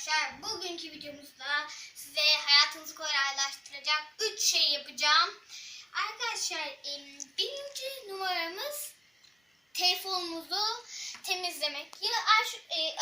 arkadaşlar. Bugünkü videomuzda size hayatınızı kolaylaştıracak 3 şey yapacağım. Arkadaşlar birinci numaramız telefonumuzu temizlemek. Ya e,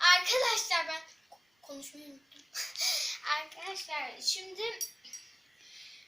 arkadaşlar ben konuşmayı unuttum. arkadaşlar şimdi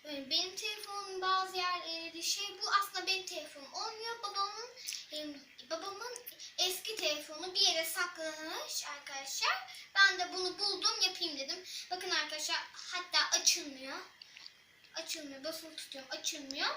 benim telefonum bazı yerleri şey bu aslında benim telefonum olmuyor. Babamın babamın telefonu bir yere saklanmış arkadaşlar. Ben de bunu buldum yapayım dedim. Bakın arkadaşlar hatta açılmıyor. Açılmıyor. Basılı tutuyorum. Açılmıyor.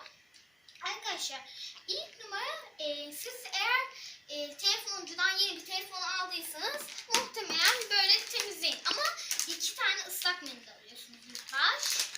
Arkadaşlar ilk numara e, siz eğer e, telefoncudan yeni bir telefon aldıysanız muhtemelen böyle temizleyin. Ama iki tane ıslak mendil alıyorsunuz ilk baş.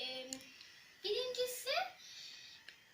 E, birincisi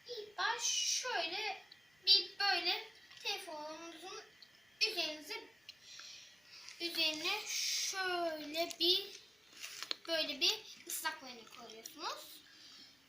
ilk baş şöyle bir böyle telefonunuzun üzerinize üzerine şöyle bir böyle bir ıslak mendil koyuyorsunuz.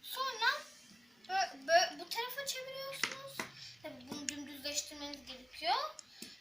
Sonra bö- bö- bu tarafa çeviriyorsunuz. Tabii bunu dümdüzleştirmeniz gerekiyor.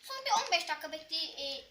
Sonra bir 15 dakika bekle e,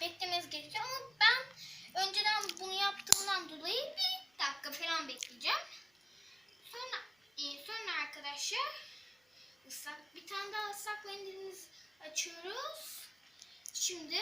beklemeniz gerekiyor ama ben önceden bunu yaptığımdan dolayı bir dakika falan bekleyeceğim. Sonra e, sonra arkadaşlar ıslak bir tane daha ıslak mendilimiz açıyoruz. Şimdi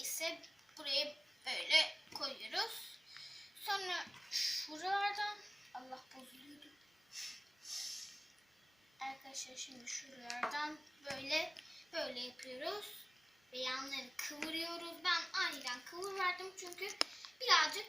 ise buraya böyle koyuyoruz. Sonra şuralardan Allah bozuluyordu. Arkadaşlar şimdi şuralardan böyle böyle yapıyoruz. Ve yanları kıvırıyoruz. Ben aniden kıvırverdim çünkü birazcık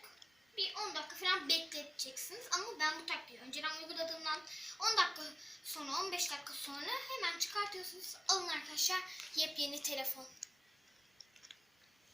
bir 10 dakika falan bekleteceksiniz. Ama ben bu taktiği önceden uyguladığımdan 10 dakika sonra 15 dakika sonra hemen çıkartıyorsunuz. Alın arkadaşlar yepyeni telefon.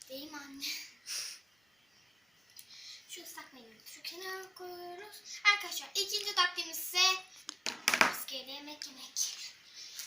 Mi anne? Şu ıslak mendili şu kenara koyuyoruz. Arkadaşlar ikinci taktiğimiz ise maskeyle yemek yemek.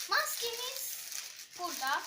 Maskemiz burada.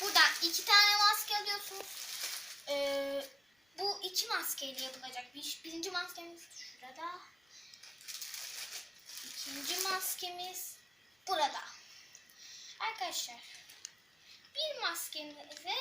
Buradan iki tane maske alıyorsunuz. Ee, bu iki maskeyle yapılacak. Bir, birinci maskemiz şurada. İkinci maskemiz burada. Arkadaşlar bir maskemizi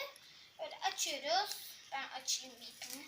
böyle açıyoruz. Ben açayım ipini.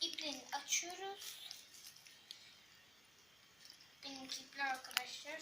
İpliğini açıyoruz. Benimki ipler arkadaşlar.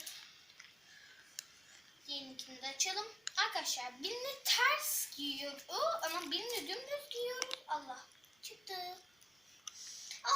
Diğerinkini de açalım. Arkadaşlar birini ters giyiyor o ama birini dümdüz giyiyoruz. Allah çıktı.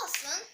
Olsun.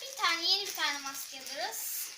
Bir tane yeni bir tane maske alırız.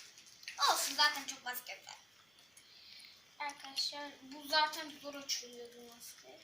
Olsun zaten çok maske var. Arkadaşlar bu zaten zor açılıyor bu maske.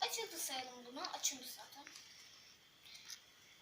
Açıldı sayalım bunu. Açılmış zaten.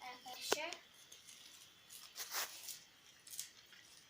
Arkadaşlar.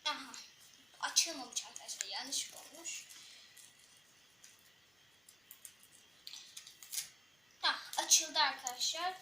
Aha. Açılmamış arkadaşlar. Yanlış olmuş. Ah, açıldı arkadaşlar.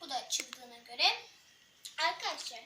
Bu da açıldığına göre. Arkadaşlar.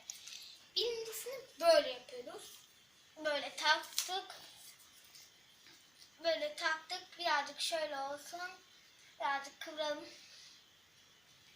Birincisini böyle yapıyoruz. Böyle taktık. Böyle taktık. Birazcık şöyle olsun. Birazcık kıvralım.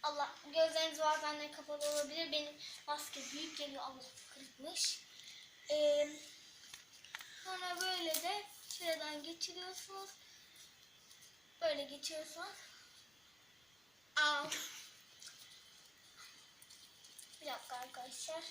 Allah gözleriniz bazen de kapalı olabilir. Benim maske büyük geliyor. Allah kırıkmış. Ee, sonra böyle de şuradan geçiriyorsunuz. Böyle geçiyorsunuz. Aa. Bir dakika arkadaşlar.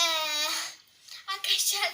Ee, arkadaşlar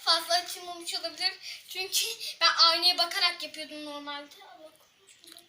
fazla açılmamış olabilir. Çünkü ben aynaya bakarak yapıyordum normalde. Allah korusun.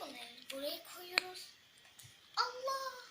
Bunları buraya koyuyoruz. Allah!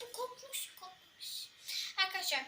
Bu kopmuş kopmuş. Arkadaşlar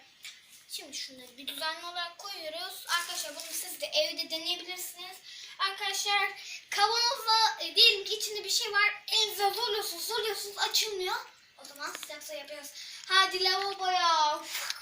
şimdi şunları bir düzenli olarak koyuyoruz. Arkadaşlar bunu siz de evde deneyebilirsiniz. Arkadaşlar kavanozla e, diyelim ki içinde bir şey var. Elinize zorluyorsunuz zorluyorsunuz açılmıyor. O zaman sıcaksa yapıyoruz. Hadi lavaboya. Uf,